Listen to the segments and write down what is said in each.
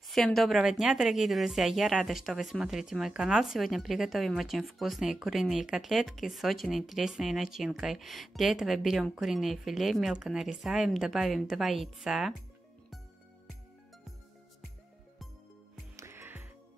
Всем доброго дня, дорогие друзья! Я рада, что вы смотрите мой канал. Сегодня приготовим очень вкусные куриные котлетки с очень интересной начинкой. Для этого берем куриное филе, мелко нарезаем, добавим 2 яйца.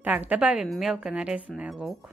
Так, добавим мелко нарезанный лук.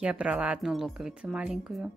Я брала одну луковицу маленькую.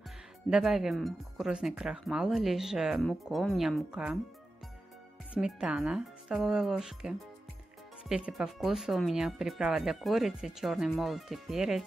Добавим кукурузный крахмал или же муку, у меня мука. Сметана столовой ложки Специи по вкусу у меня приправа для курицы, черный молотый перец,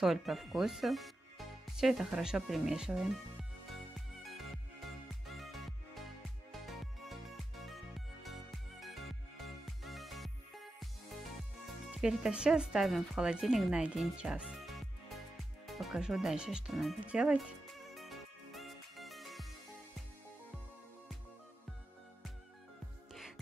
соль по вкусу. Все это хорошо примешиваем. Теперь это все оставим в холодильник на 1 час. Покажу дальше, что надо делать.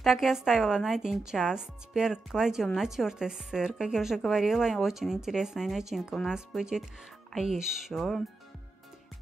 Так я оставила на один час. Теперь кладем натертый сыр. Как я уже говорила, очень интересная начинка у нас будет. А еще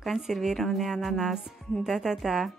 консервированный ананас. Да-да-да.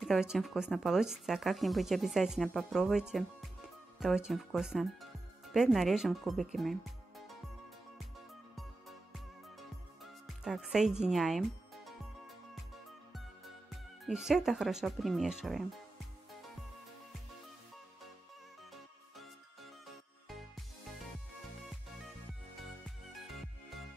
Это очень вкусно получится. Как-нибудь обязательно попробуйте. Это очень вкусно. Теперь нарежем кубиками. Так, соединяем. И все это хорошо примешиваем.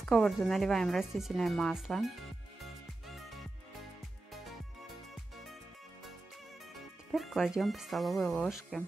Сковороду наливаем растительное масло. Теперь кладем по столовой ложке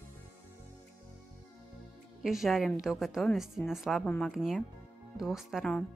и жарим до готовности на слабом огне двух сторон.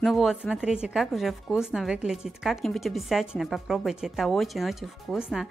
Ну вот, смотрите, как уже вкусно выглядит. Как-нибудь обязательно попробуйте, это очень-очень вкусно.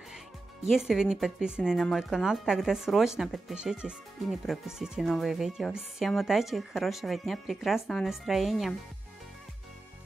Если вы не подписаны на мой канал, тогда срочно подпишитесь и не пропустите новые видео. Всем удачи, хорошего дня, прекрасного настроения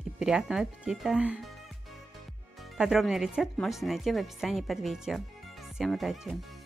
и приятного аппетита. Подробный рецепт можете найти в описании под видео. Всем удачи!